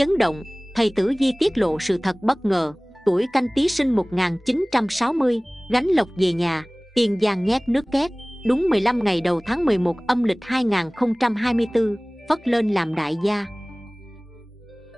chấn động thầy tử di tiết lộ sự thật bất ngờ. Tuổi canh tý sinh 1960 gánh lộc về nhà tiền giang nhét nước két. Đúng 15 ngày đầu tháng 11 âm lịch 2024 phất lên làm đại gia.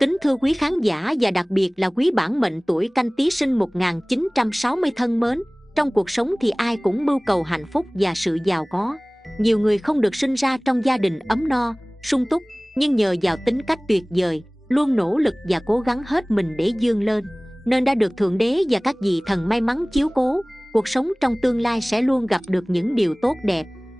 Kính thưa quý khán giả và đặc biệt là quý bản mệnh tuổi canh tý sinh 1960 thân mến Trong cuộc sống thì ai cũng mưu cầu hạnh phúc và sự giàu có. Nhiều người không được sinh ra trong gia đình ấm no, sung túc Nhưng nhờ vào tính cách tuyệt vời Luôn nỗ lực và cố gắng hết mình để dương lên Nên đã được Thượng Đế và các vị thần may mắn chiếu cố Cuộc sống trong tương lai sẽ luôn gặp được những điều tốt đẹp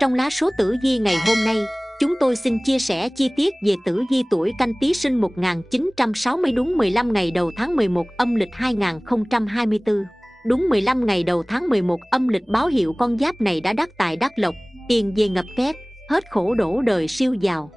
Trong lá số tử vi ngày hôm nay Chúng tôi xin chia sẻ chi tiết về tử vi tuổi canh tí sinh 1960 đúng 15 ngày đầu tháng 11 âm lịch 2024. Đúng 15 ngày đầu tháng 11 âm lịch báo hiệu con giáp này đã đắc tài đắc lộc, tiền về ngập két, hết khổ đổ đời siêu giàu.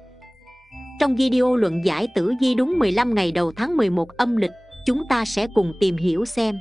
Trong video luận giải tử vi đúng 15 ngày đầu tháng 11 âm lịch, chúng ta sẽ cùng tìm hiểu xem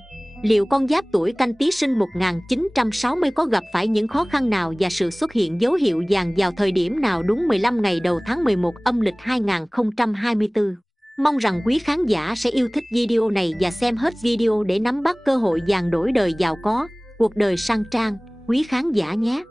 Liệu con giáp tuổi canh tí sinh 1960 có gặp phải những khó khăn nào và sự xuất hiện dấu hiệu vàng vào thời điểm nào đúng 15 ngày đầu tháng 11 âm lịch 2024? Mong rằng quý khán giả sẽ yêu thích video này và xem hết video để nắm bắt cơ hội vàng đổi đời giàu có, cuộc đời sang trang, quý khán giả nhé.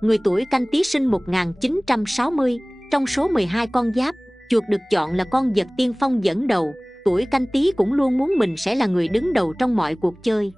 Người tuổi canh tí sinh 1960, trong số 12 con giáp, chuột được chọn là con vật tiên phong dẫn đầu, tuổi canh tí cũng luôn muốn mình sẽ là người đứng đầu trong mọi cuộc chơi.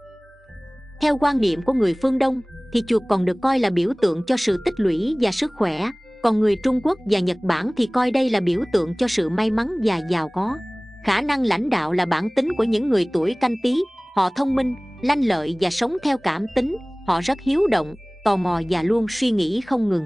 Theo quan niệm của người phương đông thì chuột còn được coi là biểu tượng cho sự tích lũy và sức khỏe còn người trung quốc và nhật bản thì coi đây là biểu tượng cho sự may mắn và giàu có. Khả năng lãnh đạo là bản tính của những người tuổi canh tí họ thông minh lanh lợi và sống theo cảm tính họ rất hiếu động tò mò và luôn suy nghĩ không ngừng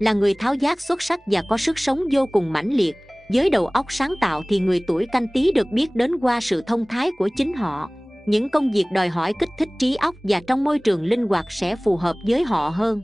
là người tháo giác xuất sắc và có sức sống vô cùng mãnh liệt. Với đầu óc sáng tạo thì người tuổi canh tí được biết đến qua sự thông thái của chính họ. Những công việc đòi hỏi kích thích trí óc và trong môi trường linh hoạt sẽ phù hợp với họ hơn.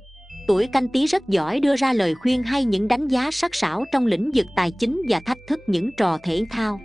Tuổi canh tí rất giỏi đưa ra lời khuyên hay những đánh giá sắc sảo trong lĩnh vực tài chính và thách thức những trò thể thao.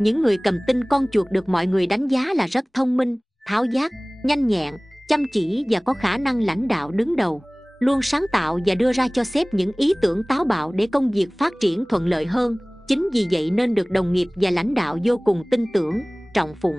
Những người cầm tinh con chuột được mọi người đánh giá là rất thông minh, tháo giác, nhanh nhẹn, chăm chỉ và có khả năng lãnh đạo đứng đầu luôn sáng tạo và đưa ra cho sếp những ý tưởng táo bạo để công việc phát triển thuận lợi hơn. Chính vì vậy nên được đồng nghiệp và lãnh đạo vô cùng tin tưởng, trọng phụng.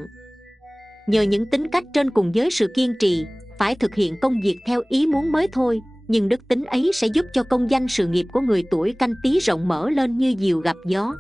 Nhờ những tính cách trên cùng với sự kiên trì, phải thực hiện công việc theo ý muốn mới thôi, nhưng đức tính ấy sẽ giúp cho công danh sự nghiệp của người tuổi canh tí rộng mở lên như diều gặp gió.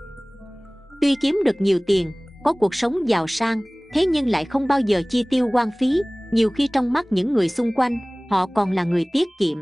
Tuy kiếm được nhiều tiền, có cuộc sống giàu sang, thế nhưng lại không bao giờ chi tiêu quan phí, nhiều khi trong mắt những người xung quanh họ còn là người tiết kiệm.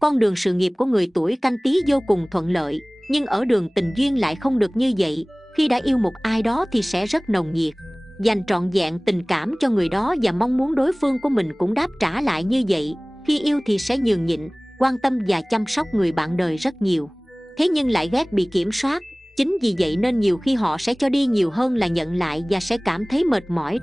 Con đường sự nghiệp của người tuổi canh tí vô cùng thuận lợi, nhưng ở đường tình duyên lại không được như vậy. Khi đã yêu một ai đó thì sẽ rất nồng nhiệt. Dành trọn vẹn tình cảm cho người đó và mong muốn đối phương của mình cũng đáp trả lại như vậy. Khi yêu thì sẽ nhường nhịn, quan tâm và chăm sóc người bạn đời rất nhiều. Thế nhưng lại ghét bị kiểm soát. Chính vì vậy nên nhiều khi họ sẽ cho đi nhiều hơn là nhận lại và sẽ cảm thấy mệt mỏi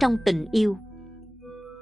trong tình yêu.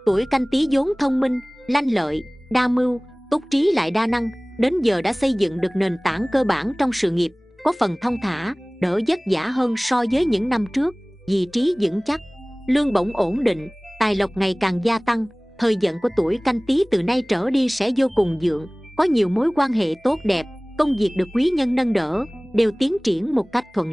Tuổi canh tí vốn thông minh lanh lợi, đa mưu, túc trí lại đa năng, đến giờ đã xây dựng được nền tảng cơ bản trong sự nghiệp, có phần thông thả, đỡ vất vả hơn so với những năm trước, vị trí vững chắc. Lương bổng ổn định, tài lộc ngày càng gia tăng, thời vận của tuổi canh tí từ nay trở đi sẽ vô cùng dượng, có nhiều mối quan hệ tốt đẹp, công việc được quý nhân nâng đỡ, đều tiến triển một cách thuận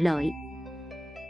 lợi.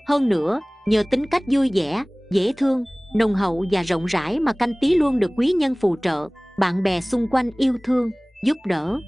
Hơn nữa, nhờ tính cách vui vẻ, dễ thương nồng hậu và rộng rãi mà canh tí luôn được quý nhân phù trợ, bạn bè xung quanh yêu thương, giúp đỡ.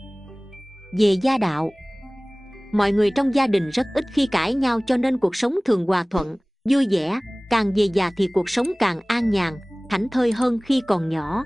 Về gia đạo, mọi người trong gia đình rất ít khi cãi nhau cho nên cuộc sống thường hòa thuận, vui vẻ, càng về già thì cuộc sống càng an nhàn, thảnh thơi hơn khi còn nhỏ.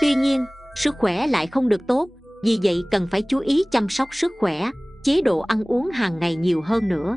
Tuy nhiên, sức khỏe lại không được tốt, vì vậy cần phải chú ý chăm sóc sức khỏe, chế độ ăn uống hàng ngày nhiều hơn nữa.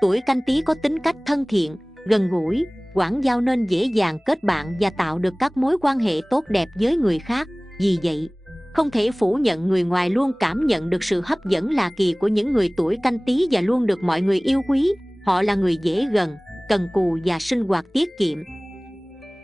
Tuổi canh tí có tính cách thân thiện, gần gũi quảng giao nên dễ dàng kết bạn và tạo được các mối quan hệ tốt đẹp với người khác. Vì vậy, không thể phủ nhận người ngoài luôn cảm nhận được sự hấp dẫn lạ kỳ của những người tuổi canh tí và luôn được mọi người yêu quý. Họ là người dễ gần, cần cù và sinh hoạt tiết kiệm.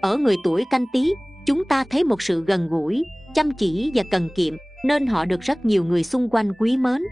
Ở người tuổi canh tí, chúng ta thấy một sự gần gũi, chăm chỉ và cần kiệm, nên họ được rất nhiều người xung quanh quý mến.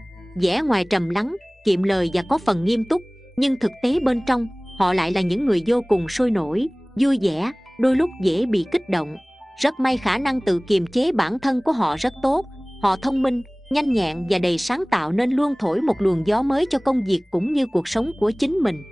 Vẻ ngoài trầm lắng, kiệm lời và có phần nghiêm túc, nhưng thực tế bên trong họ lại là những người vô cùng sôi nổi, vui vẻ, đôi lúc dễ bị kích động. Rất may khả năng tự kiềm chế bản thân của họ rất tốt. Họ thông minh, nhanh nhẹn và đầy sáng tạo nên luôn thổi một luồng gió mới cho công việc cũng như cuộc sống của chính mình.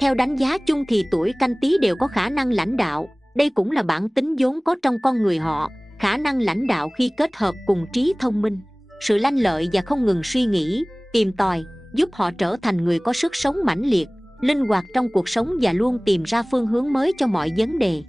Theo đánh giá chung thì tuổi canh tí đều có khả năng lãnh đạo. Đây cũng là bản tính vốn có trong con người họ, khả năng lãnh đạo khi kết hợp cùng trí thông minh, sự lanh lợi và không ngừng suy nghĩ, tìm tòi, giúp họ trở thành người có sức sống mãnh liệt linh hoạt trong cuộc sống và luôn tìm ra phương hướng mới cho mọi vấn đề.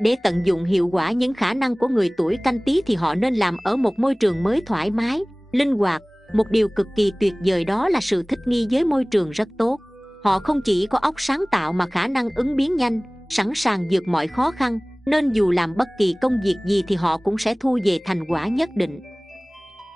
Để tận dụng hiệu quả những khả năng của người tuổi canh tí thì họ nên làm ở một môi trường mới thoải mái, linh hoạt. Một điều cực kỳ tuyệt vời đó là sự thích nghi với môi trường rất tốt. Họ không chỉ có óc sáng tạo mà khả năng ứng biến nhanh, sẵn sàng vượt mọi khó khăn, nên dù làm bất kỳ công việc gì thì họ cũng sẽ thu về thành quả nhất định.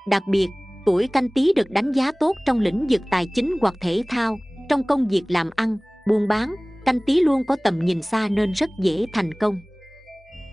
Đặc biệt, tuổi canh tí được đánh giá tốt trong lĩnh vực tài chính hoặc thể thao trong công việc làm ăn, buôn bán, canh tí luôn có tầm nhìn xa nên rất dễ thành công.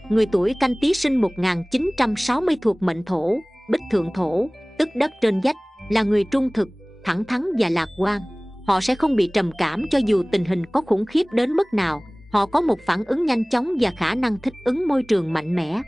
Người tuổi canh tí sinh 1960 thuộc mệnh thổ, bích thượng thổ, tức đất trên dách là người trung thực, thẳng thắn và lạc quan. Họ sẽ không bị trầm cảm cho dù tình hình có khủng khiếp đến mức nào. Họ có một phản ứng nhanh chóng và khả năng thích ứng môi trường mạnh mẽ.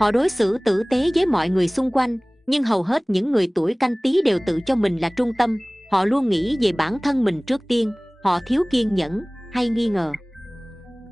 Họ đối xử tử tế với mọi người xung quanh, nhưng hầu hết những người tuổi canh tí đều tự cho mình là trung tâm họ luôn nghĩ về bản thân mình trước tiên, họ thiếu kiên nhẫn, hay nghi ngờ.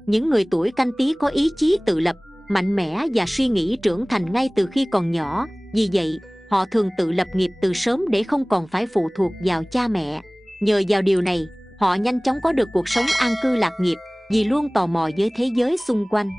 Những người tuổi canh tí có ý chí tự lập, mạnh mẽ và suy nghĩ trưởng thành ngay từ khi còn nhỏ, vì vậy, họ thường tự lập nghiệp từ sớm để không còn phải phụ thuộc vào cha mẹ. Nhờ vào điều này, họ nhanh chóng có được cuộc sống an cư lạc nghiệp, vì luôn tò mò với thế giới xung quanh.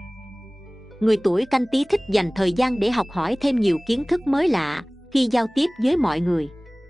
Người tuổi canh tí thích dành thời gian để học hỏi thêm nhiều kiến thức mới lạ khi giao tiếp với mọi người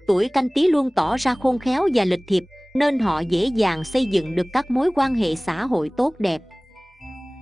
tuổi canh tí luôn tỏ ra khôn khéo và lịch thiệp, nên họ dễ dàng xây dựng được các mối quan hệ xã hội tốt đẹp.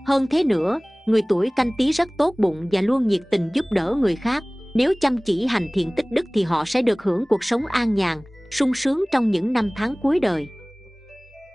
Hơn thế nữa, người tuổi canh tí rất tốt bụng và luôn nhiệt tình giúp đỡ người khác. Nếu chăm chỉ hành thiện tích đức thì họ sẽ được hưởng cuộc sống an nhàn, sung sướng trong những năm tháng cuối đời.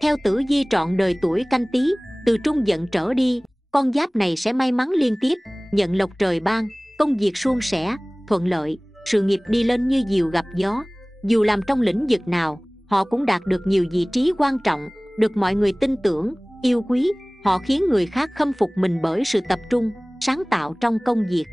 Theo tử di trọn đời tuổi canh tí, từ trung dận trở đi, con giáp này sẽ may mắn liên tiếp, nhận lộc trời ban, công việc suôn sẻ, thuận lợi, sự nghiệp đi lên như diều gặp gió dù làm trong lĩnh vực nào, họ cũng đạt được nhiều vị trí quan trọng, được mọi người tin tưởng, yêu quý. Họ khiến người khác khâm phục mình bởi sự tập trung, sáng tạo trong công việc.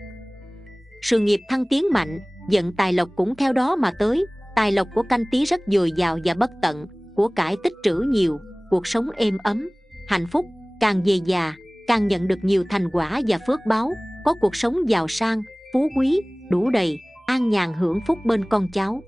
Sự nghiệp thăng tiến mạnh, vận tài lộc cũng theo đó mà tới. Tài lộc của canh tí rất dồi dào và bất tận, của cải tích trữ nhiều, cuộc sống êm ấm, hạnh phúc, càng về già, càng nhận được nhiều thành quả và phước báo. Có cuộc sống giàu sang, phú quý, đủ đầy, an nhàn hưởng phúc bên con cháu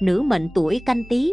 nữ mệnh tuổi canh tí.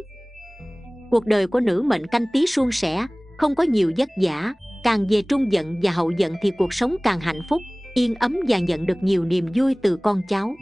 Cuộc đời của nữ mệnh canh tí suôn sẻ, không có nhiều vất vả, càng về trung giận và hậu giận thì cuộc sống càng hạnh phúc, yên ấm và nhận được nhiều niềm vui từ con cháu.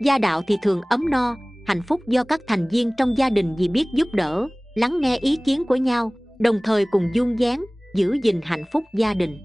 Gia đạo thì thường ấm no, hạnh phúc do các thành viên trong gia đình vì biết giúp đỡ, lắng nghe ý kiến của nhau, đồng thời cùng dung dáng giữ gìn hạnh phúc gia đình.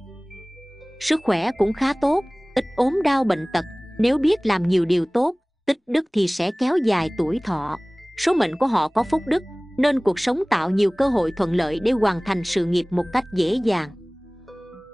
Sức khỏe cũng khá tốt, ít ốm đau bệnh tật, nếu biết làm nhiều điều tốt tích đức thì sẽ kéo dài tuổi thọ. Số mệnh của họ có phúc đức, nên cuộc sống tạo nhiều cơ hội thuận lợi để hoàn thành sự nghiệp một cách dễ dàng.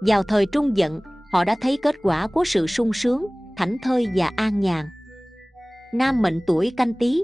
Vào thời trung dận họ đã thấy kết quả của sự sung sướng, thảnh thơi và an nhàn. Nam mệnh tuổi canh tí.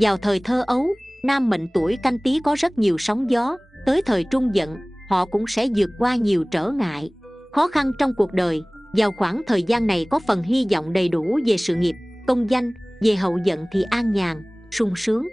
Vào thời thơ ấu, nam mệnh tuổi canh tí có rất nhiều sóng gió. Tới thời trung dận họ cũng sẽ vượt qua nhiều trở ngại. Khó khăn trong cuộc đời, vào khoảng thời gian này có phần hy vọng đầy đủ về sự nghiệp công danh, về hậu vận thì an nhàn, sung sướng.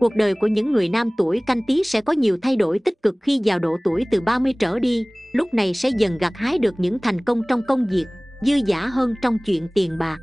Cuộc đời của những người nam tuổi canh tí sẽ có nhiều thay đổi tích cực khi vào độ tuổi từ 30 trở đi, lúc này sẽ dần gặt hái được những thành công trong công việc, dư giả hơn trong chuyện tiền bạc.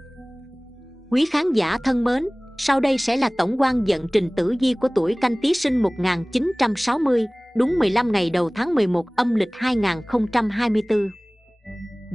Quý khán giả thân mến, sau đây sẽ là tổng quan vận trình tử vi của tuổi canh tí sinh 1960 đúng 15 ngày đầu tháng 11 âm lịch 2024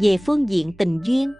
về phương diện tình duyên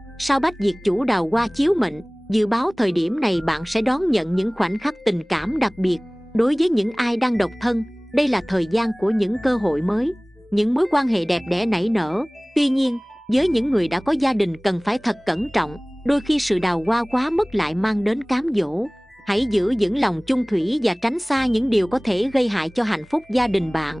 sau bách diệt chủ đào qua chiếu mệnh, dự báo thời điểm này bạn sẽ đón nhận những khoảnh khắc tình cảm đặc biệt. Đối với những ai đang độc thân, đây là thời gian của những cơ hội mới, những mối quan hệ đẹp đẽ nảy nở. Tuy nhiên, với những người đã có gia đình cần phải thật cẩn trọng, đôi khi sự đào hoa quá mức lại mang đến cám dỗ. Hãy giữ vững lòng chung thủy và tránh xa những điều có thể gây hại cho hạnh phúc gia đình bạn.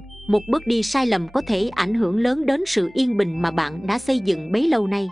Một bước đi sai lầm có thể ảnh hưởng lớn đến sự yên bình mà bạn đã xây dựng bấy lâu nay.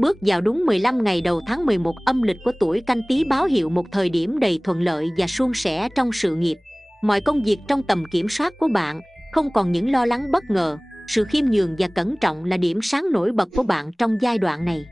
Bước vào đúng 15 ngày đầu tháng 11 âm lịch của tuổi canh tí báo hiệu một thời điểm đầy thuận lợi và suôn sẻ trong sự nghiệp. Mọi công việc trong tầm kiểm soát của bạn, không còn những lo lắng bất ngờ. Sự khiêm nhường và cẩn trọng là điểm sáng nổi bật của bạn trong giai đoạn này.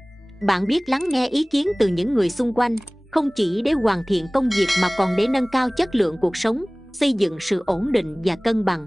Bạn biết lắng nghe ý kiến từ những người xung quanh, không chỉ để hoàn thiện công việc mà còn để nâng cao chất lượng cuộc sống, xây dựng sự ổn định và cân bằng.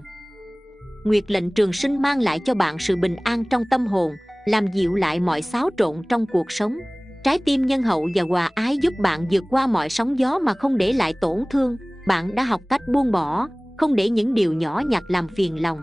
Nguyệt lệnh trường sinh mang lại cho bạn sự bình an trong tâm hồn làm dịu lại mọi xáo trộn trong cuộc sống. Trái tim nhân hậu và hòa ái giúp bạn vượt qua mọi sóng gió mà không để lại tổn thương. Bạn đã học cách buông bỏ, không để những điều nhỏ nhặt làm phiền lòng.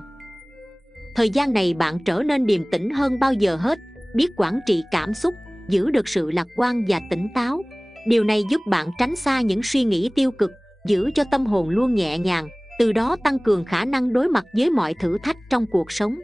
Thời gian này bạn trở nên điềm tĩnh hơn bao giờ hết, biết quản trị cảm xúc, giữ được sự lạc quan và tỉnh táo. Điều này giúp bạn tránh xa những suy nghĩ tiêu cực, giữ cho tâm hồn luôn nhẹ nhàng, từ đó tăng cường khả năng đối mặt với mọi thử thách trong cuộc sống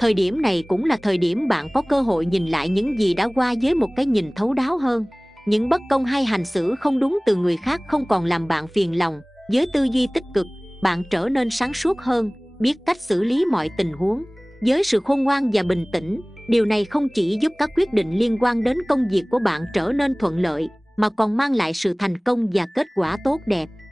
thời điểm này cũng là thời điểm bạn có cơ hội nhìn lại những gì đã qua với một cái nhìn thấu đáo hơn. Những bất công hay hành xử không đúng từ người khác không còn làm bạn phiền lòng. Với tư duy tích cực, bạn trở nên sáng suốt hơn, biết cách xử lý mọi tình huống. Với sự khôn ngoan và bình tĩnh, điều này không chỉ giúp các quyết định liên quan đến công việc của bạn trở nên thuận lợi, mà còn mang lại sự thành công và kết quả tốt đẹp.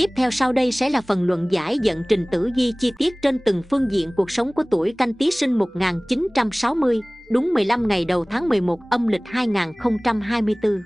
Tiếp theo sau đây sẽ là phần luận giải dẫn trình tử vi chi tiết trên từng phương diện cuộc sống của tuổi canh tí sinh 1960, đúng 15 ngày đầu tháng 11 âm lịch 2024.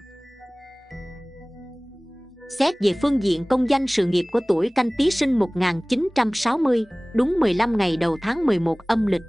Xét về phương diện công danh sự nghiệp của tuổi canh tí sinh 1960, đúng 15 ngày đầu tháng 11 âm lịch.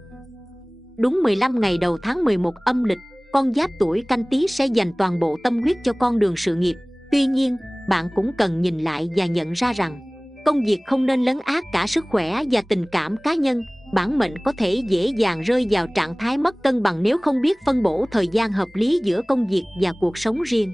Đúng 15 ngày đầu tháng 11 âm lịch, con giáp tuổi canh tí sẽ dành toàn bộ tâm huyết cho con đường sự nghiệp. Tuy nhiên, bạn cũng cần nhìn lại và nhận ra rằng, công việc không nên lấn át cả sức khỏe và tình cảm cá nhân. Bản mệnh có thể dễ dàng rơi vào trạng thái mất cân bằng nếu không biết phân bổ thời gian hợp lý giữa công việc và cuộc sống riêng.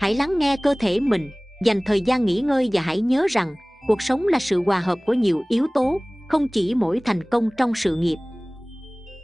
Hãy lắng nghe cơ thể mình, dành thời gian nghỉ ngơi và hãy nhớ rằng, cuộc sống là sự hòa hợp của nhiều yếu tố, không chỉ mỗi thành công trong sự nghiệp.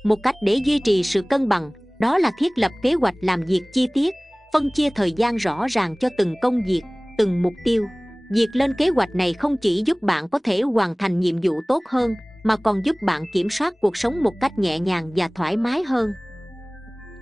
Một cách để duy trì sự cân bằng, đó là thiết lập kế hoạch làm việc chi tiết phân chia thời gian rõ ràng cho từng công việc, từng mục tiêu. Việc lên kế hoạch này không chỉ giúp bạn có thể hoàn thành nhiệm vụ tốt hơn, mà còn giúp bạn kiểm soát cuộc sống một cách nhẹ nhàng và thoải mái hơn.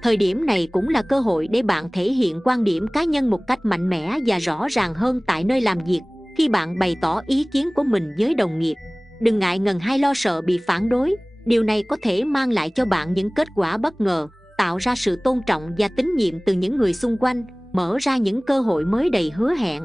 Thời điểm này cũng là cơ hội để bạn thể hiện quan điểm cá nhân một cách mạnh mẽ và rõ ràng hơn tại nơi làm việc, khi bạn bày tỏ ý kiến của mình với đồng nghiệp. Đừng ngại ngần hay lo sợ bị phản đối, điều này có thể mang lại cho bạn những kết quả bất ngờ tạo ra sự tôn trọng và tín nhiệm từ những người xung quanh, mở ra những cơ hội mới đầy hứa hẹn.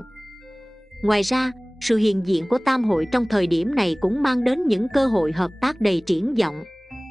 Ngoài ra, sự hiện diện của tam hội trong thời điểm này cũng mang đến những cơ hội hợp tác đầy triển vọng.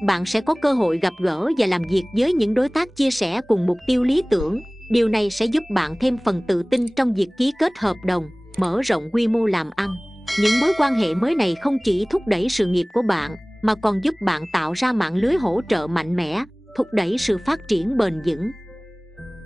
Bạn sẽ có cơ hội gặp gỡ và làm việc với những đối tác chia sẻ cùng mục tiêu lý tưởng. Điều này sẽ giúp bạn thêm phần tự tin trong việc ký kết hợp đồng, mở rộng quy mô làm ăn. Những mối quan hệ mới này không chỉ thúc đẩy sự nghiệp của bạn, mà còn giúp bạn tạo ra mạng lưới hỗ trợ mạnh mẽ thúc đẩy sự phát triển bền vững.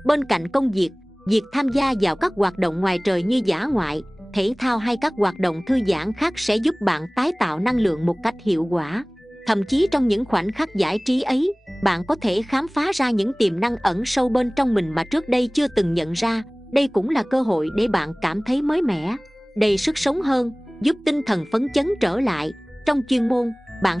Bên cạnh công việc việc tham gia vào các hoạt động ngoài trời như giả ngoại, thể thao hay các hoạt động thư giãn khác sẽ giúp bạn tái tạo năng lượng một cách hiệu quả. Thậm chí trong những khoảnh khắc giải trí ấy, bạn có thể khám phá ra những tiềm năng ẩn sâu bên trong mình mà trước đây chưa từng nhận ra. Đây cũng là cơ hội để bạn cảm thấy mới mẻ, đầy sức sống hơn, giúp tinh thần phấn chấn trở lại. Trong chuyên môn, bạn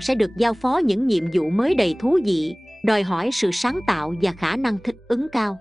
sẽ được giao phó những nhiệm vụ mới đầy thú vị đòi hỏi sự sáng tạo và khả năng thích ứng cao.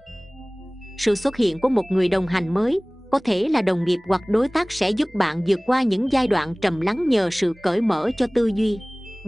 Sự xuất hiện của một người đồng hành mới có thể là đồng nghiệp hoặc đối tác sẽ giúp bạn vượt qua những giai đoạn trầm lắng nhờ sự cởi mở cho tư duy.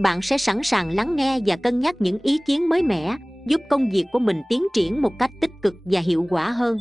Bạn sẽ sẵn sàng lắng nghe và cân nhắc những ý kiến mới mẻ giúp công việc của mình tiến triển một cách tích cực và hiệu quả hơn.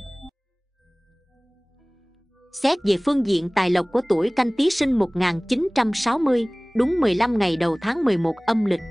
Xét về phương diện tài lộc của tuổi canh tí sinh 1960, đúng 15 ngày đầu tháng 11 âm lịch.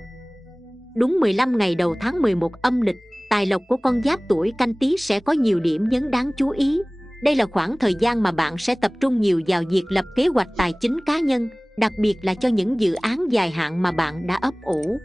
Đúng 15 ngày đầu tháng 11 âm lịch, tài lộc của con giáp tuổi canh tí sẽ có nhiều điểm nhấn đáng chú ý. Đây là khoảng thời gian mà bạn sẽ tập trung nhiều vào việc lập kế hoạch tài chính cá nhân, đặc biệt là cho những dự án dài hạn mà bạn đã ấp ủ.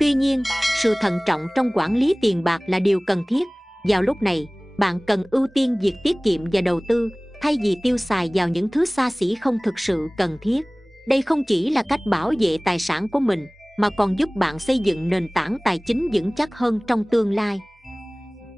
Tuy nhiên, sự thận trọng trong quản lý tiền bạc là điều cần thiết. Vào lúc này, bạn cần ưu tiên việc tiết kiệm và đầu tư thay vì tiêu xài vào những thứ xa xỉ không thực sự cần thiết. Đây không chỉ là cách bảo vệ tài sản của mình mà còn giúp bạn xây dựng nền tảng tài chính vững chắc hơn trong tương lai.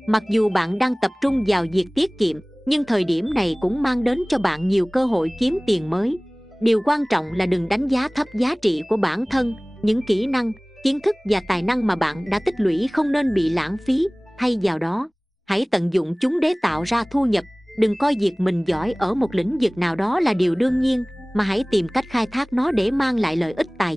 Mặc dù bạn đang tập trung vào việc tiết kiệm, nhưng thời điểm này cũng mang đến cho bạn nhiều cơ hội kiếm tiền mới. Điều quan trọng là đừng đánh giá thấp giá trị của bản thân, những kỹ năng, kiến thức và tài năng mà bạn đã tích lũy không nên bị lãng phí, thay vào đó, hãy tận dụng chúng để tạo ra thu nhập. Đừng coi việc mình giỏi ở một lĩnh vực nào đó là điều đương nhiên, mà hãy tìm cách khai thác nó để mang lại lợi ích tài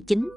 chính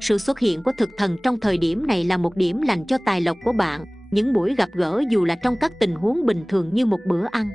sự xuất hiện của thực thần trong thời điểm này là một điểm lành cho tài lộc của bạn. Những buổi gặp gỡ dù là trong các tình huống bình thường như một bữa ăn,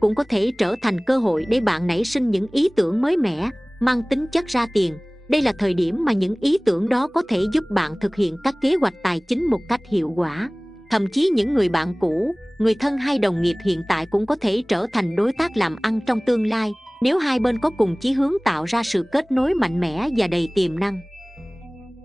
cũng có thể trở thành cơ hội để bạn nảy sinh những ý tưởng mới mẻ, mang tính chất ra tiền. Đây là thời điểm mà những ý tưởng đó có thể giúp bạn thực hiện các kế hoạch tài chính một cách hiệu quả. Thậm chí những người bạn cũ, người thân hay đồng nghiệp hiện tại cũng có thể trở thành đối tác làm ăn trong tương lai, nếu hai bên có cùng chí hướng tạo ra sự kết nối mạnh mẽ và đầy tiềm năng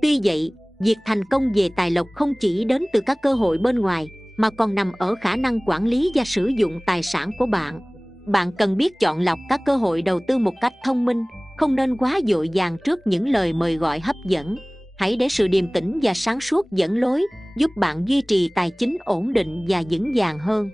tuy vậy, việc thành công về tài lộc không chỉ đến từ các cơ hội bên ngoài, mà còn nằm ở khả năng quản lý và sử dụng tài sản của bạn. Bạn cần biết chọn lọc các cơ hội đầu tư một cách thông minh, không nên quá dội vàng trước những lời mời gọi hấp dẫn. Hãy để sự điềm tĩnh và sáng suốt dẫn lối, giúp bạn duy trì tài chính ổn định và vững vàng hơn.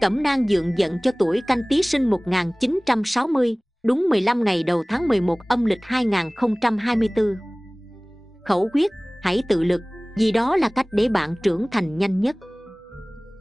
Cẩm nang dượng dẫn cho tuổi canh tý sinh 1960 đúng 15 ngày đầu tháng 11 âm lịch 2024 khẩu quyết, hãy tự lực, vì đó là cách để bạn trưởng thành nhanh nhất.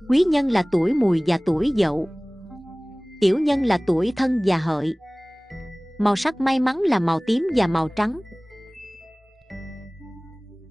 Quý nhân là tuổi mùi và tuổi dậu. Tiểu nhân là tuổi thân và hợi. Màu sắc may mắn là màu tím và màu trắng.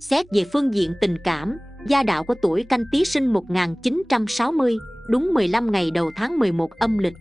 Xét về phương diện tình cảm, gia đạo của tuổi canh tý sinh 1960 đúng 15 ngày đầu tháng 11 âm lịch.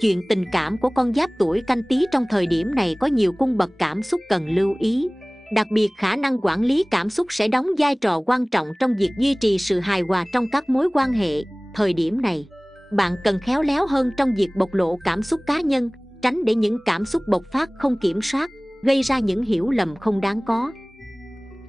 Chuyện tình cảm của con giáp tuổi canh tý trong thời điểm này có nhiều cung bậc cảm xúc cần lưu ý đặc biệt khả năng quản lý cảm xúc sẽ đóng vai trò quan trọng trong việc duy trì sự hài hòa trong các mối quan hệ. Thời điểm này, bạn cần khéo léo hơn trong việc bộc lộ cảm xúc cá nhân, tránh để những cảm xúc bộc phát không kiểm soát, gây ra những hiểu lầm không đáng có.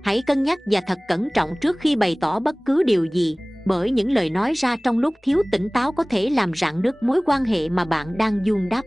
Hãy cân nhắc và thật cẩn trọng trước khi bày tỏ bất cứ điều gì, bởi những lời nói ra trong lúc thiếu tỉnh táo có thể làm rạn nứt mối quan hệ mà bạn đang dung đắp.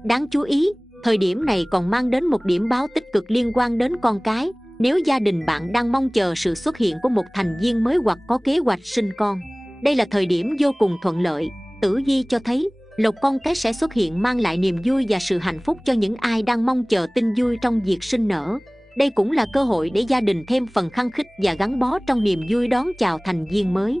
Đáng chú ý thời điểm này còn mang đến một điểm báo tích cực liên quan đến con cái, nếu gia đình bạn đang mong chờ sự xuất hiện của một thành viên mới hoặc có kế hoạch sinh con. Đây là thời điểm vô cùng thuận lợi, tử di cho thấy, lộc con cái sẽ xuất hiện mang lại niềm vui và sự hạnh phúc cho những ai đang mong chờ tin vui trong việc sinh nở. Đây cũng là cơ hội để gia đình thêm phần khăng khích và gắn bó trong niềm vui đón chào thành viên mới.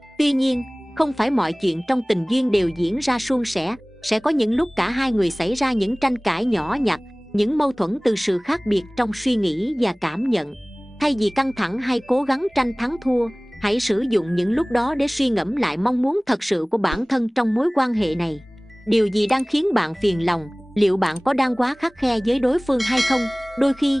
Tuy nhiên, không phải mọi chuyện trong tình duyên đều diễn ra suôn sẻ sẽ có những lúc cả hai người xảy ra những tranh cãi nhỏ nhặt, những mâu thuẫn từ sự khác biệt trong suy nghĩ và cảm nhận. Thay vì căng thẳng hay cố gắng tranh thắng thua, hãy sử dụng những lúc đó để suy ngẫm lại mong muốn thật sự của bản thân trong mối quan hệ này. Điều gì đang khiến bạn phiền lòng? Liệu bạn có đang quá khắc khe với đối phương hay không? Đôi khi,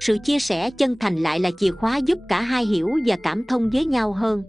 sự chia sẻ chân thành lại là chìa khóa giúp cả hai hiểu và cảm thông với nhau hơn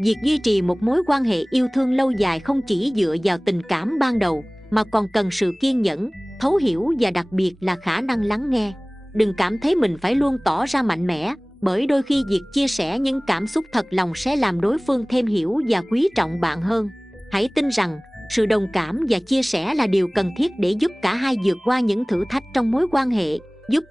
việc duy trì một mối quan hệ yêu thương lâu dài không chỉ dựa vào tình cảm ban đầu, mà còn cần sự kiên nhẫn, thấu hiểu và đặc biệt là khả năng lắng nghe. Đừng cảm thấy mình phải luôn tỏ ra mạnh mẽ, bởi đôi khi việc chia sẻ những cảm xúc thật lòng sẽ làm đối phương thêm hiểu và quý trọng bạn hơn. Hãy tin rằng, sự đồng cảm và chia sẻ là điều cần thiết để giúp cả hai vượt qua những thử thách trong mối quan hệ, giúp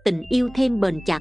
tình yêu thêm bền chặt.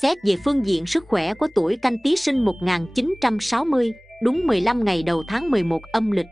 Xét về phương diện sức khỏe của tuổi canh tí sinh 1960 Đúng 15 ngày đầu tháng 11 âm lịch.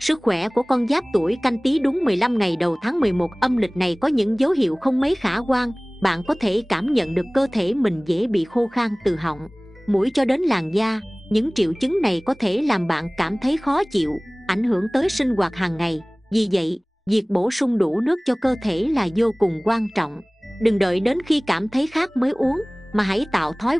Sức khỏe của con giáp tuổi canh tí đúng 15 ngày đầu tháng 11 âm lịch này có những dấu hiệu không mấy khả quan Bạn có thể cảm nhận được cơ thể mình dễ bị khô khan từ họng, mũi cho đến làn da. Những triệu chứng này có thể làm bạn cảm thấy khó chịu, ảnh hưởng tới sinh hoạt hàng ngày. Vì vậy, việc bổ sung đủ nước cho cơ thể là vô cùng quan trọng đừng đợi đến khi cảm thấy khát mới uống, mà hãy tạo thói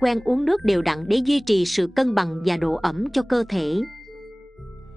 quen uống nước đều đặn để duy trì sự cân bằng và độ ẩm cho cơ thể.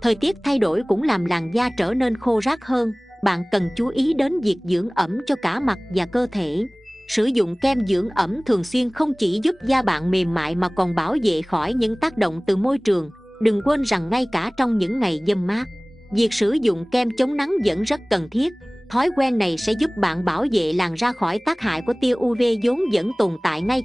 Thời tiết thay đổi cũng làm làn da trở nên khô rác hơn. Bạn cần chú ý đến việc dưỡng ẩm cho cả mặt và cơ thể. Sử dụng kem dưỡng ẩm thường xuyên không chỉ giúp da bạn mềm mại mà còn bảo vệ khỏi những tác động từ môi trường. Đừng quên rằng ngay cả trong những ngày dâm mát, việc sử dụng kem chống nắng vẫn rất cần thiết thói quen này sẽ giúp bạn bảo vệ làn ra khỏi tác hại của tia uv vốn vẫn tồn tại ngay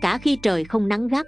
cả khi trời không nắng gắt.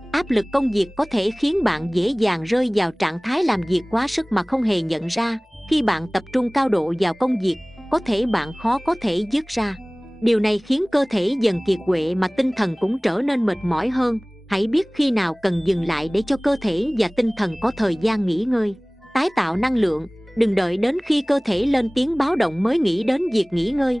Áp lực công việc có thể khiến bạn dễ dàng rơi vào trạng thái làm việc quá sức mà không hề nhận ra. Khi bạn tập trung cao độ vào công việc, có thể bạn khó có thể dứt ra. Điều này khiến cơ thể dần kiệt quệ mà tinh thần cũng trở nên mệt mỏi hơn. Hãy biết khi nào cần dừng lại để cho cơ thể và tinh thần có thời gian nghỉ ngơi. Tái tạo năng lượng đừng đợi đến khi cơ thể lên tiếng báo động mới nghĩ đến việc nghỉ ngơi,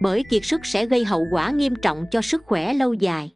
bởi kiệt sức sẽ gây hậu quả nghiêm trọng cho sức khỏe lâu dài.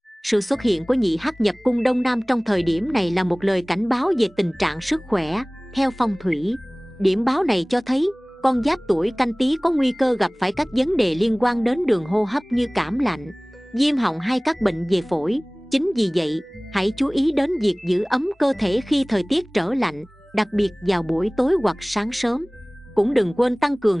Sự xuất hiện của nhị hắc nhập cung đông nam trong thời điểm này là một lời cảnh báo về tình trạng sức khỏe, theo phong thủy. Điểm báo này cho thấy, con giáp tuổi canh tí có nguy cơ gặp phải các vấn đề liên quan đến đường hô hấp như cảm lạnh, viêm họng hay các bệnh về phổi. Chính vì vậy, hãy chú ý đến việc giữ ấm cơ thể khi thời tiết trở lạnh đặc biệt vào buổi tối hoặc sáng sớm, cũng đừng quên tăng cường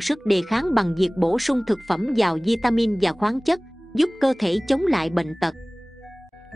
sức đề kháng bằng việc bổ sung thực phẩm giàu vitamin và khoáng chất, giúp cơ thể chống lại bệnh tật.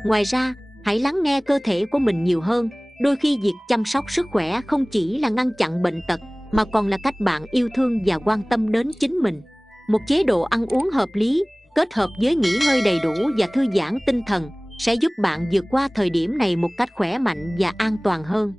Ngoài ra, hãy lắng nghe cơ thể của mình nhiều hơn, đôi khi việc chăm sóc sức khỏe không chỉ là ngăn chặn bệnh tật, mà còn là cách bạn yêu thương và quan tâm đến chính mình. Một chế độ ăn uống hợp lý, kết hợp với nghỉ ngơi đầy đủ và thư giãn tinh thần, sẽ giúp bạn vượt qua thời điểm này một cách khỏe mạnh và an toàn hơn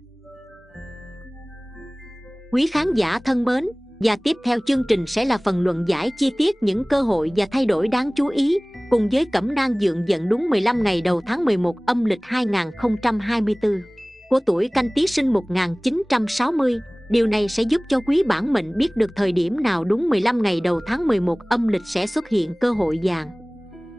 quý khán giả thân mến, và tiếp theo chương trình sẽ là phần luận giải chi tiết những cơ hội và thay đổi đáng chú ý, cùng với cẩm nang dượng dẫn đúng 15 ngày đầu tháng 11 âm lịch 2024 của tuổi canh tí sinh 1960 Điều này sẽ giúp cho quý bản mệnh biết được thời điểm nào đúng 15 ngày đầu tháng 11 âm lịch sẽ xuất hiện cơ hội vàng.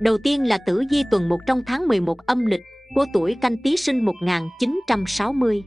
Đầu tiên là tử di tuần 1 trong tháng 11 âm lịch, của tuổi canh tí sinh 1960.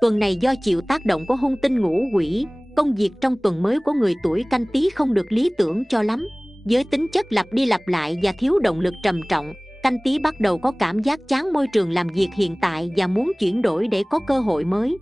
Tuần này do chịu tác động của hung tinh ngũ quỷ, công việc trong tuần mới của người tuổi canh tí không được lý tưởng cho lắm. Với tính chất lặp đi lặp lại và thiếu động lực trầm trọng, canh tí bắt đầu có cảm giác chán môi trường làm việc hiện tại và muốn chuyển đổi để có cơ hội mới.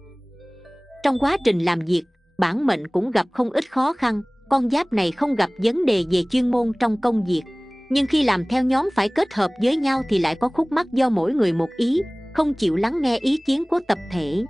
Trong quá trình làm việc bản mệnh cũng gặp không ít khó khăn con giáp này không gặp vấn đề về chuyên môn trong công việc. Nhưng khi làm theo nhóm phải kết hợp với nhau thì lại có khúc mắc do mỗi người một ý không chịu lắng nghe ý kiến của tập thể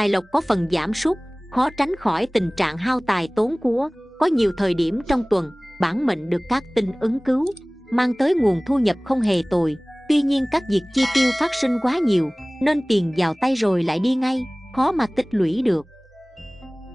tài lộc có phần giảm sút, khó tránh khỏi tình trạng hao tài tốn của. Có nhiều thời điểm trong tuần, bản mệnh được các tinh ứng cứu, mang tới nguồn thu nhập không hề tồi. Tuy nhiên các việc chi tiêu phát sinh quá nhiều, nên tiền vào tay rồi lại đi ngay, khó mà tích lũy được.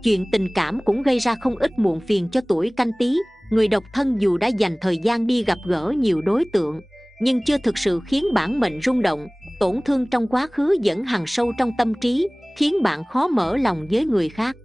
Chuyện tình cảm cũng gây ra không ít muộn phiền cho tuổi canh tí. Người độc thân dù đã dành thời gian đi gặp gỡ nhiều đối tượng, nhưng chưa thực sự khiến bản mệnh rung động. Tổn thương trong quá khứ vẫn hằn sâu trong tâm trí khiến bạn khó mở lòng với người khác.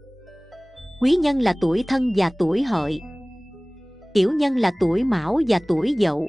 Quý nhân là tuổi thân và tuổi hợi. Tiểu nhân là tuổi mão và tuổi dậu.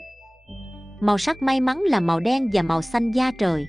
Màu sắc may mắn là màu đen và màu xanh da trời.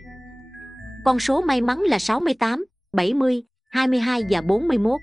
Con số may mắn là 68, 70, 22 và 41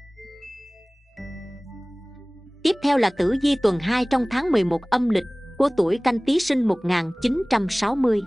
Tiếp theo là tử vi tuần 2 trong tháng 11 âm lịch của tuổi canh tí sinh 1960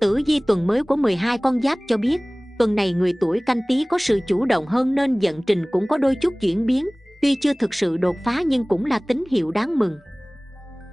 Tử vi tuần mới của 12 con giáp cho biết Tuần này người tuổi canh tí có sự chủ động hơn nên vận trình cũng có đôi chút chuyển biến Tuy chưa thực sự đột phá nhưng cũng là tín hiệu đáng mừng.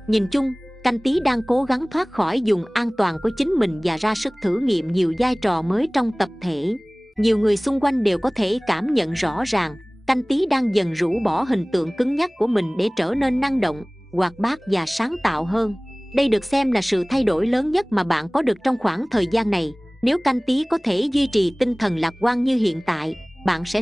Nhìn chung, canh tí đang cố gắng thoát khỏi dùng an toàn của chính mình và ra sức thử nghiệm nhiều vai trò mới trong tập thể. Nhiều người xung quanh đều có thể cảm nhận rõ ràng Canh tí đang dần rũ bỏ hình tượng cứng nhắc của mình để trở nên năng động, hoạt bát và sáng tạo hơn. Đây được xem là sự thay đổi lớn nhất mà bạn có được trong khoảng thời gian này. Nếu canh tí có thể duy trì tinh thần lạc quan như hiện tại Bạn sẽ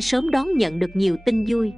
sớm đón nhận được nhiều tin vui.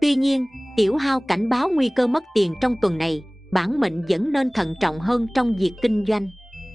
Tuy nhiên, tiểu hao cảnh báo nguy cơ mất tiền trong tuần này bản mệnh vẫn nên thận trọng hơn trong việc kinh doanh.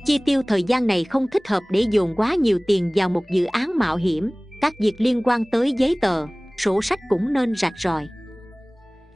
Chi tiêu thời gian này không thích hợp để dồn quá nhiều tiền vào một dự án mạo hiểm các việc liên quan tới giấy tờ sổ sách cũng nên rạch ròi.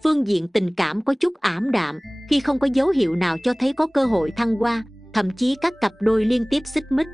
Phương diện tình cảm có chút ảm đạm khi không có dấu hiệu nào cho thấy có cơ hội thăng hoa thậm chí các cặp đôi liên tiếp xích mích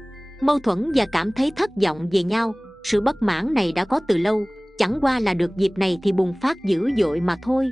mâu thuẫn và cảm thấy thất vọng về nhau. Sự bất mãn này đã có từ lâu chẳng qua là được dịp này thì bùng phát dữ dội mà thôi.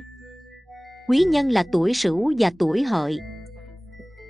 Quý nhân là tuổi sửu và tuổi hợi.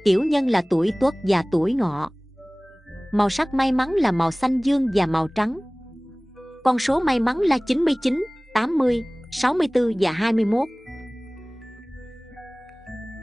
Tiểu nhân là tuổi tuất và tuổi ngọ. Màu sắc may mắn là màu xanh dương và màu trắng. Con số may mắn là 99, 80, 64 và 21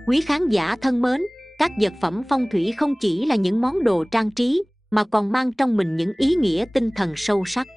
Quý khán giả thân mến, các vật phẩm phong thủy không chỉ là những món đồ trang trí mà còn mang trong mình những ý nghĩa tinh thần sâu sắc.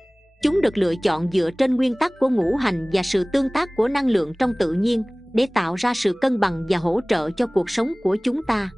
Chúng được lựa chọn dựa trên nguyên tắc của ngũ hành và sự tương tác của năng lượng trong tự nhiên, để tạo ra sự cân bằng và hỗ trợ cho cuộc sống của chúng ta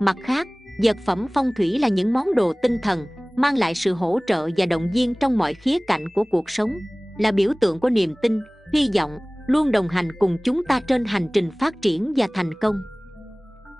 mặt khác vật phẩm phong thủy là những món đồ tinh thần mang lại sự hỗ trợ và động viên trong mọi khía cạnh của cuộc sống là biểu tượng của niềm tin hy vọng luôn đồng hành cùng chúng ta trên hành trình phát triển và thành công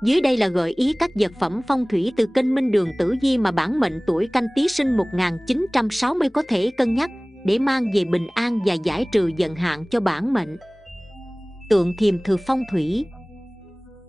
dưới đây là gợi ý các vật phẩm phong thủy từ kênh Minh Đường Tử Di mà bản mệnh tuổi canh tí sinh 1960 có thể cân nhắc để mang về bình an và giải trừ dần hạn cho bản mệnh. Tượng thiềm thư phong thủy.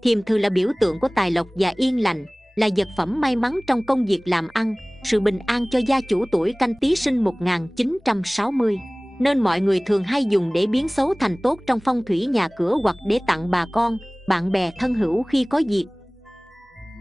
Thiềm thư là biểu tượng của tài lộc và yên lành, là vật phẩm may mắn trong công việc làm ăn, sự bình an cho gia chủ tuổi canh tí sinh 1960 nên mọi người thường hay dùng để biến xấu thành tốt trong phong thủy nhà cửa hoặc để tặng bà con bạn bè thân hữu khi có dịp.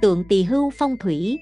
Tượng tỳ hưu phong thủy.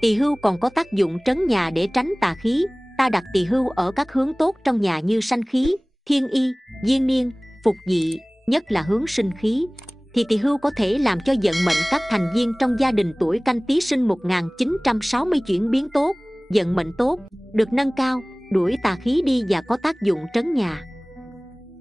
Tỳ hưu còn có tác dụng trấn nhà để tránh tà khí. Ta đặt tỳ hưu ở các hướng tốt trong nhà như sanh khí, thiên y diên niên, phục dị, nhất là hướng sinh khí. Thì tỳ hưu có thể làm cho vận mệnh các thành viên trong gia đình tuổi canh tí sinh 1960 chuyển biến tốt, vận mệnh tốt, được nâng cao, đuổi tà khí đi và có tác dụng trấn nhà.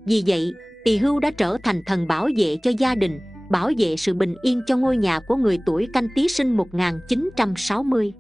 Vì vậy tỳ hưu đã trở thành thần bảo vệ cho gia đình, bảo vệ sự bình yên cho ngôi nhà của người tuổi canh tí sinh 1960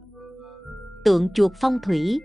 tượng chuột phong thủy.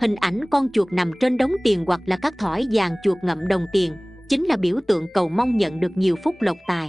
Hình ảnh con chuột nằm trên đống tiền hoặc là các thỏi vàng chuột ngậm đồng tiền, chính là biểu tượng cầu mong nhận được nhiều phúc lộc tài.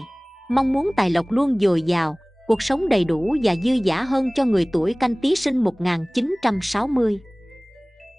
Mong muốn tài lộc luôn dồi dào, cuộc sống đầy đủ và dư giả hơn cho người tuổi canh tí sinh 1960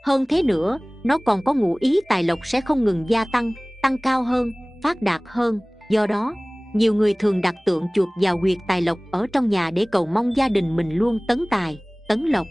hơn thế nữa, nó còn có ngụ ý tài lộc sẽ không ngừng gia tăng tăng cao hơn, phát đạt hơn. Do đó, nhiều người thường đặt tượng chuột vào huyệt tài lộc ở trong nhà để cầu mong gia đình mình luôn tấn tài, tấn lộc.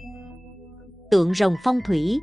Tượng rồng phong thủy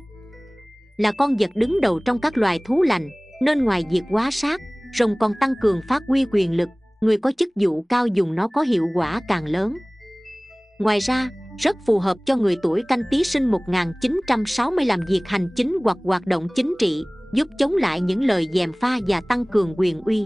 là con vật đứng đầu trong các loài thú lành, nên ngoài việc quá sát, rồng còn tăng cường phát huy quyền lực. Người có chức vụ cao dùng nó có hiệu quả càng lớn. Ngoài ra, rất phù hợp cho người tuổi canh tí sinh 1960 làm việc hành chính hoặc hoạt động chính trị giúp chống lại những lời dèm pha và tăng cường quyền uy.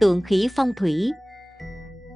Tượng khỉ phong thủy.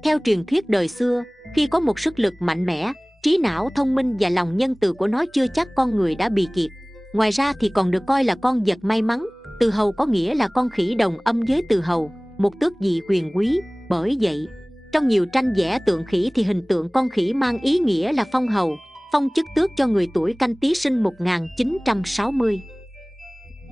Theo truyền thuyết đời xưa, khi có một sức lực mạnh mẽ, trí não thông minh và lòng nhân từ của nó chưa chắc con người đã bị kiệt. Ngoài ra thì còn được coi là con vật may mắn, từ hầu có nghĩa là con khỉ đồng âm với từ hầu, một tước vị quyền quý, bởi vậy, trong nhiều tranh vẽ tượng khỉ thì hình tượng con khỉ mang ý nghĩa là phong hầu, phong chức tước cho người tuổi canh tí sinh 1960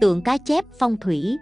tượng cá chép phong thủy.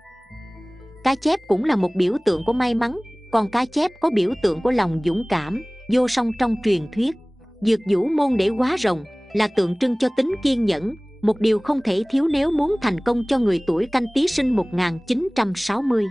Cá chép cũng là một biểu tượng của may mắn, còn cá chép có biểu tượng của lòng dũng cảm, vô song trong truyền thuyết. Dược vũ môn để quá rồng là tượng trưng cho tính kiên nhẫn, một điều không thể thiếu nếu muốn thành công cho người tuổi canh tí sinh 1960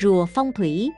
rùa phong thủy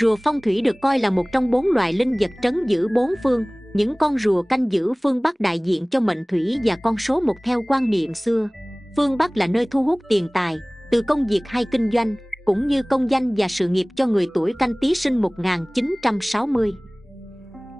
rùa phong thủy được coi là một trong bốn loài linh vật trấn giữ bốn phương, những con rùa canh giữ phương bắc đại diện cho mệnh thủy và con số một theo quan niệm xưa phương bắc là nơi thu hút tiền tài, từ công việc hay kinh doanh, cũng như công danh và sự nghiệp cho người tuổi canh tí sinh 1960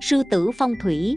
sư tử phong thủy.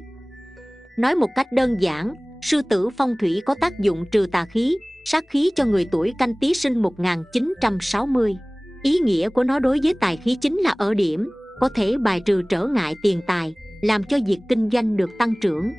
Nói một cách đơn giản, sư tử phong thủy có tác dụng trừ tà khí, sát khí cho người tuổi canh tí sinh 1960 ý nghĩa của nó đối với tài khí chính là ở điểm, có thể bài trừ trở ngại tiền tài, làm cho việc kinh doanh được tăng trưởng.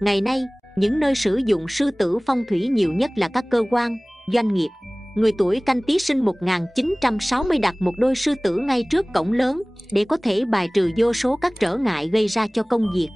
Ngày nay những nơi sử dụng sư tử phong thủy nhiều nhất là các cơ quan, doanh nghiệp. Người tuổi canh tí sinh 1960 đặt một đôi sư tử ngay trước cổng lớn, để có thể bài trừ vô số các trở ngại gây ra cho công việc.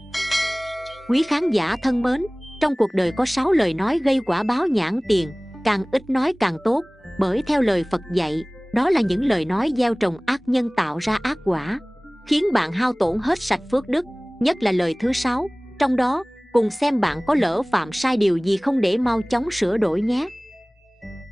Quý khán giả thân mến, trong cuộc đời có 6 lời nói gây quả báo nhãn tiền, càng ít nói càng tốt, bởi theo lời phật dạy, đó là những lời nói gieo trồng ác nhân tạo ra ác quả, khiến bạn hao tổn hết sạch phước đức, nhất là lời thứ sáu, trong đó cùng xem bạn có lỡ phạm sai điều gì không để mau chóng sửa đổi nhé.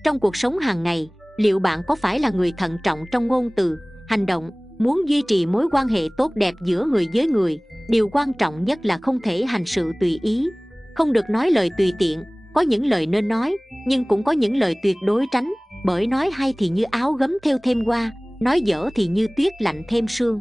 Trong cuộc sống hàng ngày, liệu bạn có phải là người thận trọng trong ngôn từ, hành động, muốn duy trì mối quan hệ tốt đẹp giữa người với người? Điều quan trọng nhất là không thể hành sự tùy ý. Không được nói lời tùy tiện, có những lời nên nói, nhưng cũng có những lời tuyệt đối tránh, bởi nói hay thì như áo gấm theo thêm qua, nói dở thì như tuyết lạnh thêm sương.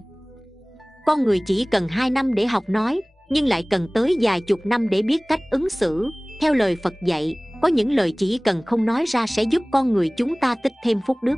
Con người chỉ cần 2 năm để học nói nhưng lại cần tới vài chục năm để biết cách ứng xử. Theo lời phật dạy, có những lời chỉ cần không nói ra sẽ giúp con người chúng ta tích thêm phúc đức.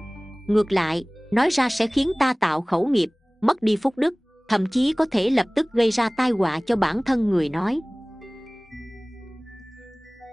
Ngược lại, nói ra sẽ khiến ta tạo khẩu nghiệp, mất đi phúc đức, thậm chí có thể lập tức gây ra tai họa cho bản thân người nói.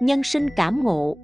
Nhân sinh cảm ngộ.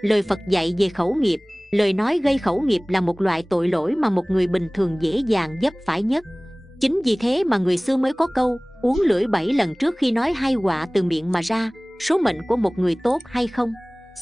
Lời phật dạy về khẩu nghiệp, lời nói gây khẩu nghiệp là một loại tội lỗi mà một người bình thường dễ dàng dấp phải nhất chính vì thế mà người xưa mới có câu, uống lưỡi bảy lần trước khi nói hai họa từ miệng mà ra, số mệnh của một người tốt hay không?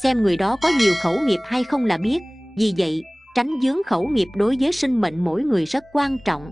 Xem người đó có nhiều khẩu nghiệp hay không là biết. Vì vậy, tránh dướng khẩu nghiệp đối với sinh mệnh mỗi người rất quan trọng.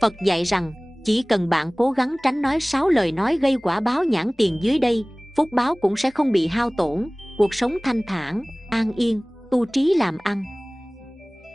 Phật dạy rằng, chỉ cần bạn cố gắng tránh nói sáu lời nói gây quả báo nhãn tiền dưới đây, phúc báo cũng sẽ không bị hao tổn, cuộc sống thanh thản, an yên, tu trí làm ăn.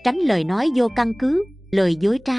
Tránh lời nói vô căn cứ, lời dối trá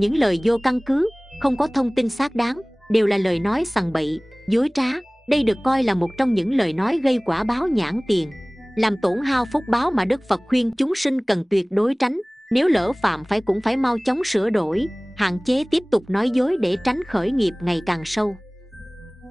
những lời vô căn cứ, không có thông tin xác đáng, đều là lời nói sằng bậy, dối trá. Đây được coi là một trong những lời nói gây quả báo nhãn tiền. Làm tổn hao phúc báo mà đức phật khuyên chúng sinh cần tuyệt đối tránh, nếu lỡ phạm phải cũng phải mau chóng sửa đổi, hạn chế tiếp tục nói dối để tránh khởi nghiệp ngày càng sâu.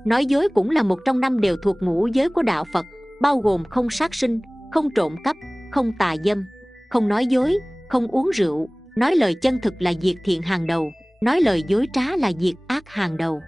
Nói dối cũng là một trong năm đều thuộc ngũ giới của đạo phật, bao gồm không sát sinh, không trộm cắp, không tà dâm, không nói dối, không uống rượu nói lời chân thực là diệt thiện hàng đầu, nói lời dối trá là diệt ác hàng đầu.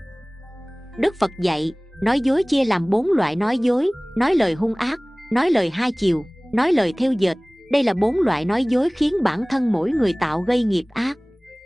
Đức phật dạy, nói dối chia làm bốn loại nói dối, nói lời hung ác, nói lời hai chiều, nói lời theo dệt. Đây là bốn loại nói dối khiến bản thân mỗi người tạo gây nghiệp ác.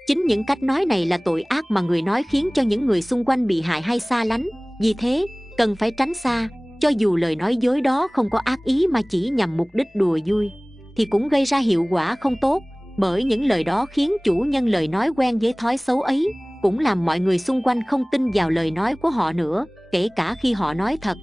Chính những cách nói này là tội ác mà người nói khiến cho những người xung quanh bị hại hay xa lánh. Vì thế, cần phải tránh xa, cho dù lời nói dối đó không có ác ý mà chỉ nhằm mục đích đùa vui, thì cũng gây ra hiệu quả không tốt bởi những lời đó khiến chủ nhân lời nói quen với thói xấu ấy, cũng làm mọi người xung quanh không tin vào lời nói của họ nữa, kể cả khi họ nói thật.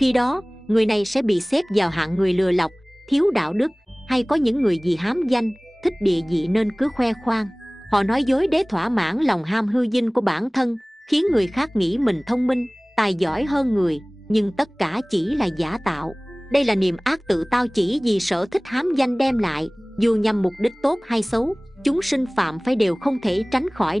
Khi đó, người này sẽ bị xếp vào hạng người lừa lọc, thiếu đạo đức, hay có những người gì hám danh, thích địa vị nên cứ khoe khoang. Họ nói dối để thỏa mãn lòng ham hư dinh của bản thân, khiến người khác nghĩ mình thông minh, tài giỏi hơn người, nhưng tất cả chỉ là giả tạo đây là niềm ác tự tao chỉ vì sở thích hám danh đem lại, dù nhằm mục đích tốt hay xấu, chúng sinh phạm phải đều không thể tránh khỏi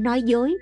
nói dối.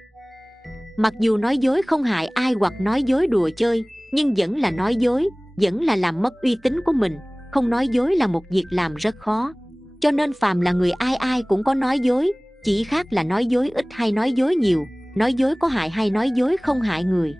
Mặc dù nói dối không hại ai hoặc nói dối đùa chơi, nhưng vẫn là nói dối, vẫn là làm mất uy tín của mình. Không nói dối là một việc làm rất khó. Cho nên phàm là người ai ai cũng có nói dối, chỉ khác là nói dối ít hay nói dối nhiều, nói dối có hại hay nói dối không hại người.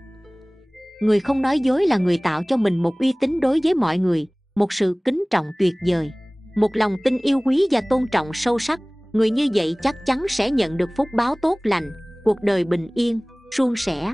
Người không nói dối là người tạo cho mình một uy tín đối với mọi người một sự kính trọng tuyệt vời, một lòng tin yêu quý và tôn trọng sâu sắc. Người như vậy chắc chắn sẽ nhận được phúc báo tốt lành, cuộc đời bình yên, suôn sẻ.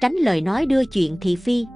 Tránh lời nói đưa chuyện thị phi.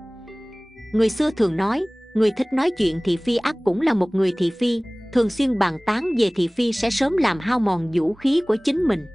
Người xưa thường nói, người thích nói chuyện thị phi ác cũng là một người thị phi. Thường xuyên bàn tán về thị phi sẽ sớm làm hao mòn vũ khí của chính mình,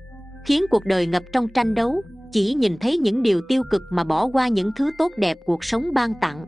khiến cuộc đời ngập trong tranh đấu. Chỉ nhìn thấy những điều tiêu cực mà bỏ qua những thứ tốt đẹp cuộc sống ban tặng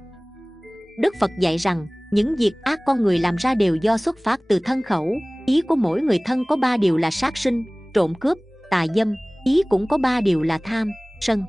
đức phật dạy rằng, những việc ác con người làm ra đều do xuất phát từ thân khẩu. Ý của mỗi người thân có ba điều là sát sinh, trộm cướp, tà dâm. Ý cũng có ba điều là tham, sân,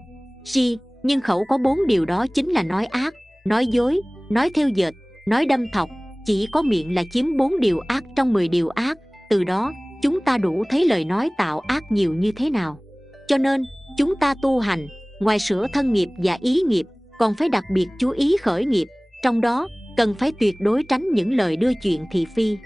si. Nhưng khẩu có bốn điều đó chính là nói ác, nói dối, nói theo dệt, nói đâm thọc. Chỉ có miệng là chiếm bốn điều ác trong 10 điều ác. Từ đó, chúng ta đủ thấy lời nói tạo ác nhiều như thế nào. Cho nên, chúng ta tu hành, ngoài sửa thân nghiệp và ý nghiệp, còn phải đặc biệt chú ý khởi nghiệp trong đó, cần phải tuyệt đối tránh những lời đưa chuyện thị phi.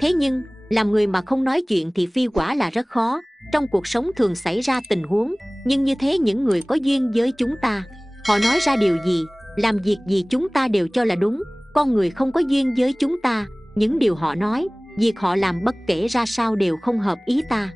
Thế nhưng, làm người mà không nói chuyện thị phi quả là rất khó. Trong cuộc sống thường xảy ra tình huống, nhưng như thế những người có duyên với chúng ta, họ nói ra điều gì, làm việc gì chúng ta đều cho là đúng. Con người không có duyên với chúng ta, những điều họ nói, việc họ làm bất kể ra sao đều không hợp ý ta.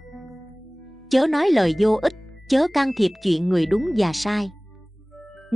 Chớ nói lời vô ích, chớ can thiệp chuyện người đúng và sai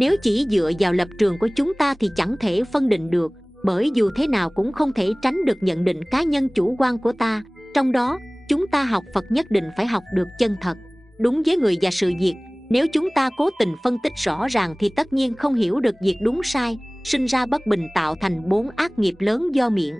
nếu chỉ dựa vào lập trường của chúng ta thì chẳng thể phân định được, bởi dù thế nào cũng không thể tránh được nhận định cá nhân chủ quan của ta. Trong đó, chúng ta học phật nhất định phải học được chân thật. Đúng với người và sự việc, nếu chúng ta cố tình phân tích rõ ràng thì tất nhiên không hiểu được việc đúng sai, sinh ra bất bình tạo thành bốn ác nghiệp lớn do miệng.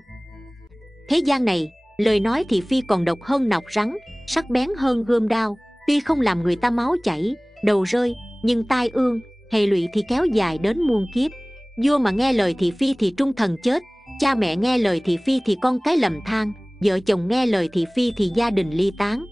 Thế gian này, lời nói thì phi còn độc hơn nọc rắn, sắc bén hơn gươm đao. Tuy không làm người ta máu chảy, đầu rơi, nhưng tai ương hệ lụy thì kéo dài đến muôn kiếp. Vua mà nghe lời thị phi thì trung thần chết, cha mẹ nghe lời thị phi thì con cái lầm than, vợ chồng nghe lời thị phi thì gia đình ly tán.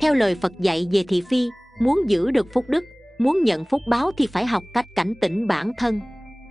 Theo lời phật dạy về thị phi, muốn giữ được phúc đức, muốn nhận phúc báo thì phải học cách cảnh tỉnh bản thân.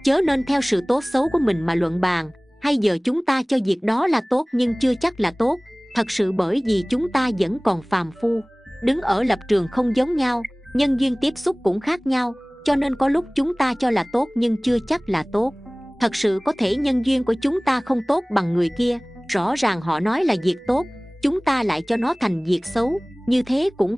Chớ nên theo sự tốt xấu của mình mà luận bàn, hay giờ chúng ta cho việc đó là tốt nhưng chưa chắc là tốt. Thật sự bởi vì chúng ta vẫn còn phàm phu, đứng ở lập trường không giống nhau, nhân duyên tiếp xúc cũng khác nhau cho nên có lúc chúng ta cho là tốt nhưng chưa chắc là tốt. Thật sự có thể nhân duyên của chúng ta không tốt bằng người kia. Rõ ràng họ nói là việc tốt, chúng ta lại cho nó thành việc xấu. Như thế cũng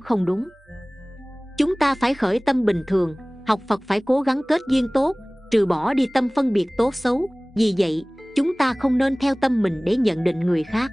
không đúng. Chúng ta phải khởi tâm bình thường, học phật phải cố gắng kết duyên tốt, trừ bỏ đi tâm phân biệt tốt xấu. Vì vậy, chúng ta không nên theo tâm mình để nhận định người khác.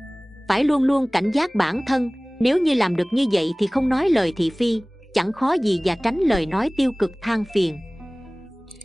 Phải luôn luôn cảnh giác bản thân, nếu như làm được như vậy thì không nói lời thị phi chẳng khó gì và tránh lời nói tiêu cực than phiền.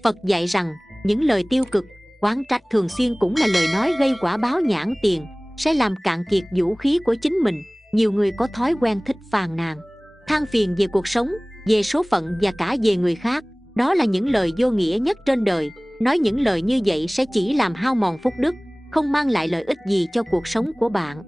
Phật dạy rằng, những lời tiêu cực, quán trách thường xuyên cũng là lời nói gây quả báo nhãn tiền, sẽ làm cạn kiệt vũ khí của chính mình, nhiều người có thói quen thích phàn nàn. Than phiền về cuộc sống, về số phận và cả về người khác, đó là những lời vô nghĩa nhất trên đời. Nói những lời như vậy sẽ chỉ làm hao mòn phúc đức, không mang lại lợi ích gì cho cuộc sống của bạn.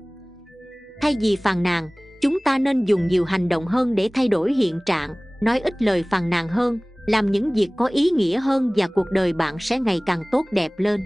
Thay vì phàn nàn chúng ta nên dùng nhiều hành động hơn để thay đổi hiện trạng, nói ít lời phàn nàn hơn, làm những việc có ý nghĩa hơn và cuộc đời bạn sẽ ngày càng tốt đẹp lên.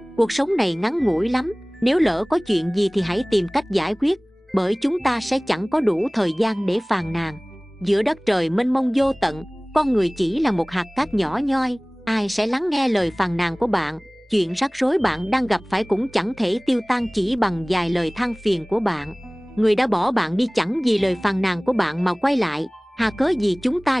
Cuộc sống này ngắn ngủi lắm, nếu lỡ có chuyện gì thì hãy tìm cách giải quyết, bởi chúng ta sẽ chẳng có đủ thời gian để phàn nàn. Giữa đất trời mênh mông vô tận, con người chỉ là một hạt cát nhỏ nhoi, ai sẽ lắng nghe lời phàn nàn của bạn? Chuyện rắc rối bạn đang gặp phải cũng chẳng thể tiêu tan chỉ bằng vài lời than phiền của bạn người đã bỏ bạn đi chẳng vì lời phàn nàn của bạn mà quay lại. Hà cớ gì chúng ta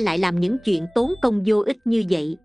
lại làm những chuyện tốn công vô ích như vậy?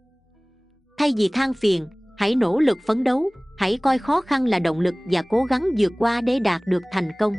Thay vì than phiền, hãy nỗ lực phấn đấu. Hãy coi khó khăn là động lực và cố gắng vượt qua để đạt được thành công.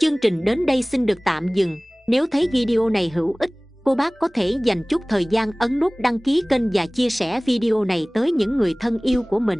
Chương trình đến đây xin được tạm dừng. Nếu thấy video này hữu ích, cô bác có thể dành chút thời gian ấn nút đăng ký kênh và chia sẻ video này tới những người thân yêu của mình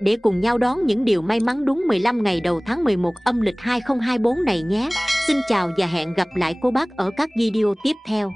để cùng nhau đón những điều may mắn đúng 15 ngày đầu tháng 11 âm lịch 2024 này nhé. Xin chào và hẹn gặp lại cô bác ở các video tiếp theo.